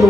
I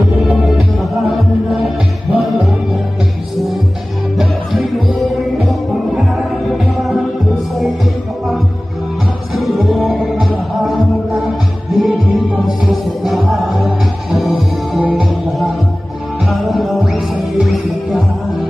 don't know if I'm using God.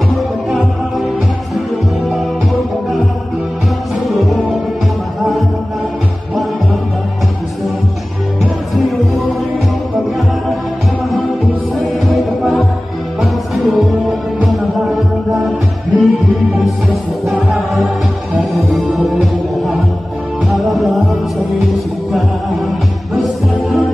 Senhor.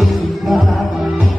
Krishna